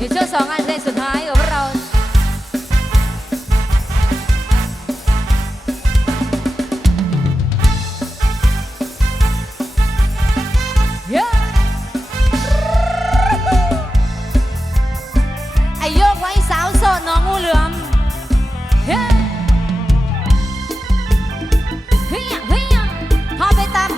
ในช่ว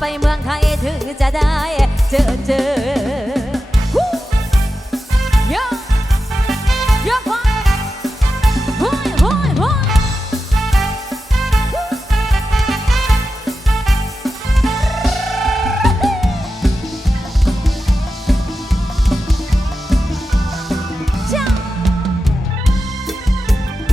ไปเมืองไทยถึงจะได้เจอเจอ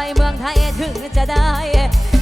ไปเมืองไทยถึงจะได้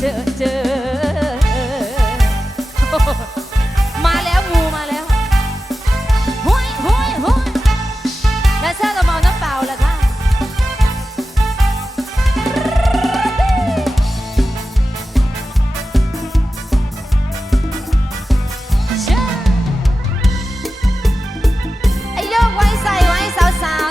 เจอเจอ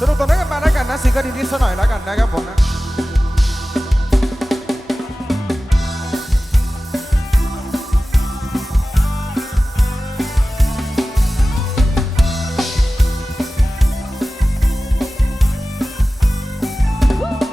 สนุกตรงนั้กันมาแล้วกันนะซิงเกิลนิดๆสักหน่อยแล้วกันนะครับผมนะ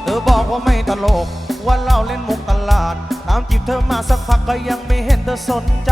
เธอบอกว่าไม่ตลกว่าเราเล่นมุกตลาดามจีบเธอมาสักพักก็ยังไม่เห็นเธอสนใจ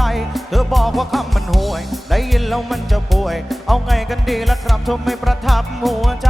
เธอบอกว่าคำมันห่วย ได้ยินแล้วมันจะป่วย เอาไงกันดีล่ะครับเธอไม่ประทับหัวใจ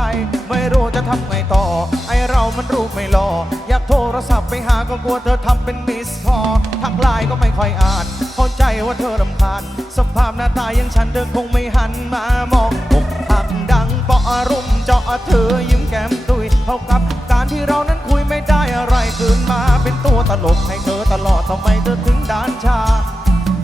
ไม่รู้จะทำไงต่อ ไอเรามันรูปไม่หล่ออยากโทรศัพท์ไปหาก็กลัวเธอทำเป็นมิสพอทักไลน์ก็ไม่ค่อยอ่าน เข้าใจว่าเธอรำคาญ สภาพหน้าตาอย่างฉันเธอคงไม่หันมามองอกหักดังเปาะอารมณ์เจาะเธอยิ้มแก้มตุยเท่ากับการที่เรานั้น ไม่ได้อะไรคืนมาเป็นตัวตลกให้เธอตลอดทำไมเธอถึงด้านชา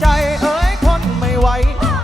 ใจเอ้ยคนไม่ไหว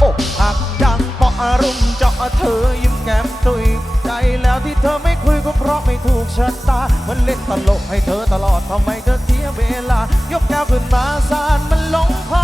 อกหักดังเปาะอารมณ์เจาะเธอยิ้มแก้มตุยใจแล้วที่เธอไม่คุยก็เพราะไม่ถูกชะตา มันเล่นตลกให้เธอตลอดทำไมเธอเสียเวลา ยกแก้วขึ้นมาสานมันลงคอ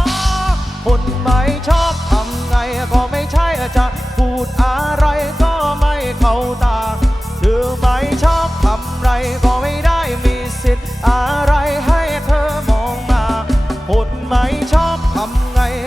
คนไม่ชอบทำไงก็ไม่ใช่จะพูดอะ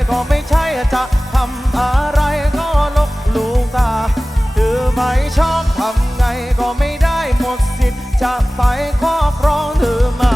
ก็ไม่ใช่จะทำอะไรก็ลกลูกตาถือไม่ชอบทำไงก็ไม่ได้หมดสิทธิ์จะไปครอบครองถือมา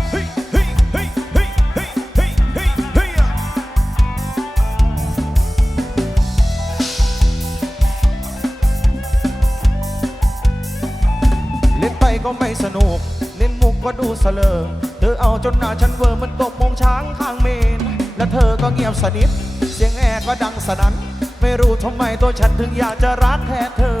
ก็ไม่สนุก เน้นมุกก็ดูเสลิงเธอเอาจนหน้าฉันเวอร์มันตกมองช้างข้างเมน และเธอก็เงียบสนิท เสียงแอร์ก็ดังสนั่นไม่รู้ทำไมตัวฉันถึงอยากจะรักแค่เธอ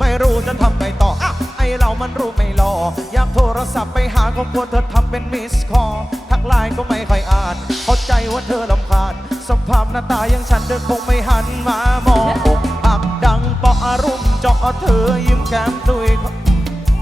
ไม่รู้จะทำไงต่ออะไอเรามันรู้ไม่รออยากโทรศัพท์ไปหาก็กลัวเธอทำเป็นมิสคอทักไลน์ก็ไม่ค่อยอ่าน เข้าใจว่าเธอลำคาญสภาพหน้าตาอย่างฉันเธอคงไม่หันมามองอกหักดังปาะอารมณ์เจาะเธอยิ้มแก้มตุย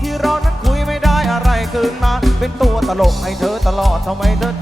ที่เรานั้นคุยไม่ได้อะไรคืนมาเป็นตัวตลกให้เธอตลอดทำไมเธอ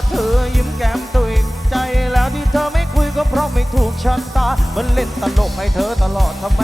มณ์เจาเธอยิ้มแก้มตุยใจแล้วที่เธอไม่คุยก็เพราะไม่ถูกชะตา มันเล่นตลกให้เธอตลอดทำไม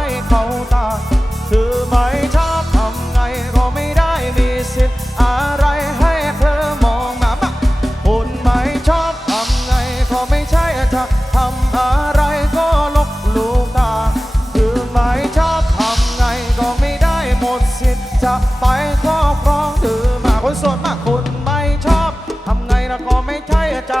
ไปครอบครองถือมาคนโสดมากคุณไม่ชอบทำไงละก็ไม่ใช่จะ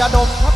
ยาดมครับ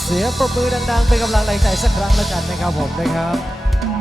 เสียงปรบมือดังๆเป็นกำลังแรงใจสักครั้งแล้วกันนะครับผมนะครับ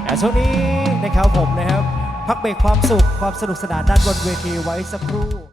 แต่ช่วงนี้นะครับผมนะครับ พักเบรกความสุขความสนุกสนานด้านบนเวทีไว้สักครู่